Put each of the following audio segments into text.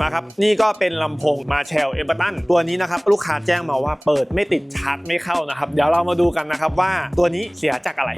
มาครับ นี่ก็เป็นลำโพงมาแชลเอเบอร์ตันตัวนี้นะครับ ลูกค้าแจ้งมาว่าเปิดไม่ติดชาร์จไม่เข้านะครับ เดี๋ยวเรามาดูกันนะครับว่าตัวนี้เสียจากอะไร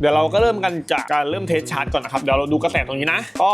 เดี๋ยวเราก็เริ่มกันจากการเริ่มเทสชาร์จก่อนนะครับ เดี๋ยวเราดูกระแสตรงนี้นะ ก็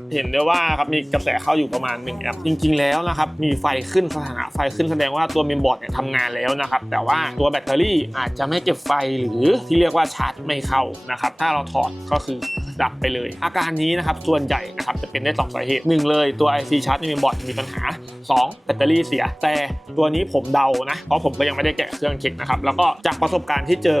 เห็นได้ว่าครับมีกระแสเข้าอยู่ประมาณ1แอมป์จริง ๆ แล้วนะครับมีไฟขึ้นสถานะไฟขึ้นแสดงว่าตัวเมนบอร์ดเนี่ยทำงานแล้วนะครับ แต่ว่าตัวแบตเตอรี่อาจจะไม่เก็บไฟหรือที่เรียกว่าชาร์จไม่เข้านะครับ ถ้าเราถอดก็คือดับไปเลย อาการนี้นะครับส่วนใหญ่นะครับจะเป็นได้สองสาเหตุหนึ่งเลยตัว IC ชาร์จในเมนบอร์ดมีปัญหา 2 แบตเตอรี่เสีย แต่ตัวนี้ผมเดานะเพราะผมก็ยังไม่ได้แกะเครื่องเช็คนะครับแล้วก็จากประสบการณ์ที่เจอ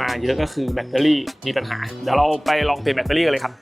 มาเยอะก็คือแบตเตอรี่มีปัญหา เดี๋ยวเราไปลองเปลี่ยนแบตเตอรี่กันเลยครับ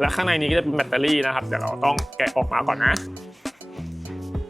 และข้างในนี้ก็จะเป็นแบตเตอรี่นะครับ เดี๋ยวเราต้องแกะออกมาก่อนนะ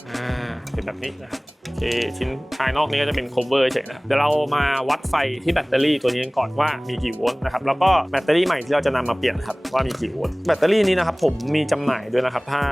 อ่า เป็นแบบนี้นะครับโอเคชิ้นภายนอกนี้ก็จะเป็น cover เฉยนะครับเดี๋ยวเรามาวัดไฟที่แบตเตอรี่ตัวนี้กันก่อนว่ามีกี่โวลต์นะครับแล้วก็แบตเตอรี่ใหม่ที่เราจะนำมาเปลี่ยนครับว่ามีกี่โวลต์แบตเตอรี่นี้นะครับผมมีจำหน่ายด้วยนะครับ ถ้า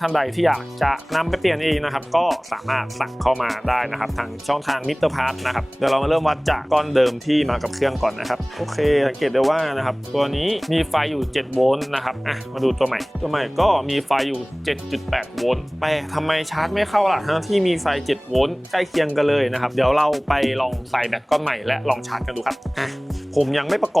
ท่านใดที่อยากจะนำไปเปลี่ยนเองนะครับก็สามารถสั่งเข้ามาได้นะครับทางช่องทางมิเตอร์พาร์ทนะครับเดี๋ยวเรามาเริ่มวัดจากก้อนเดิมที่มากับเครื่องก่อนนะครับโอเคสังเกตได้ว่านะครับตัวนี้มีไฟอยู่ 7 โวลต์นะครับอะมาดูตัวใหม่ ตัวใหม่ก็มีไฟอยู่ 7.8 โวลต์แต่ทำไมชาร์จไม่เข้าล่ะทั้งที่มีไฟ7โวลต์ใกล้เคียงกันเลยนะครับ เดี๋ยวเราไปลองใส่แบตก้อนใหม่และลองชาร์จกันดูครับอะผมยังไม่ประก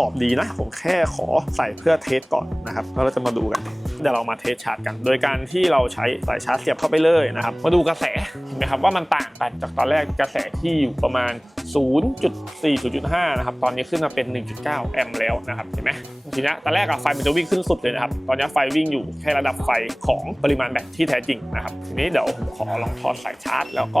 อบดีนะ ผมแค่ขอใส่เพื่อเทสก่อนนะครับแล้วเราจะมาดูกัน เดี๋ยวเรามาเทสชาร์จกัน โดยการที่เราใช้สายชาร์จเสียบเข้าไปเลยนะครับ มาดูกระแสเห็นไหมครับว่ามันต่างกันจากตอนแรกกระแสที่อยู่ประมาณ 0.4 0.5นะครับ ตอนนี้ขึ้นมาเป็น 1.9 แอมป์แล้วนะครับ เห็นไหมทีนี้ตอนแรกอะไฟมันจะวิ่งขึ้นสุดเลยนะครับ ตอนนี้ไฟวิ่งอยู่แค่ระดับไฟของปริมาณแบตที่แท้จริงนะครับ ทีนี้เดี๋ยวผมขอลองถอดสายชาร์จ แล้วก็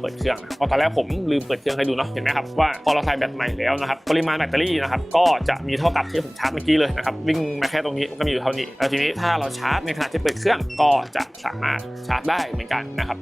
เปิดเครื่องนะพราะตอนแรกผมลืมเปิดเครื่องให้ดูเนาะ เห็นไหมครับว่าพอเราใส่แบตใหม่แล้วนะครับ ปริมาณแบตเตอรี่นะครับ ก็จะมีเท่ากับที่ผมชาร์จเมื่อกี้เลยนะครับ วิ่งมาแค่ตรงนี้ก็มีอยู่เท่านี้ แล้วทีนี้ถ้าเราชาร์จในขณะที่เปิดเครื่องก็จะสามารถชาร์จได้เหมือนกันนะครับ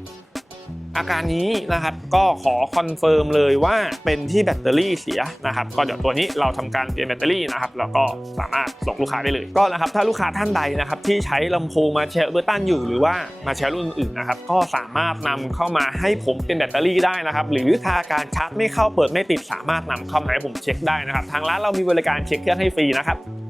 อาการนี้นะครับก็ขอคอนเฟิร์มเลยว่าเป็นที่แบตเตอรี่เสียนะครับก็เดี๋ยวตัวนี้เราทำการเปลี่ยนแบตเตอรี่นะครับแล้วก็สามารถส่งลูกค้าได้เลยก็นะครับถ้าลูกค้าท่านใดนะครับที่ใช้ลำโพงมาแชร์เบอร์ตันอยู่หรือว่ามาแชร์รุ่นอื่นนะครับก็สามารถนำเข้ามาให้ผมเป็นแบตเตอรี่ได้นะครับหรือถ้าการชาร์จไม่เข้าเปิดไม่ติดสามารถนำเข้ามาให้ผมเช็คได้นะครับทางร้านเรามีบริการเช็คเครื่องให้ฟรีนะครับ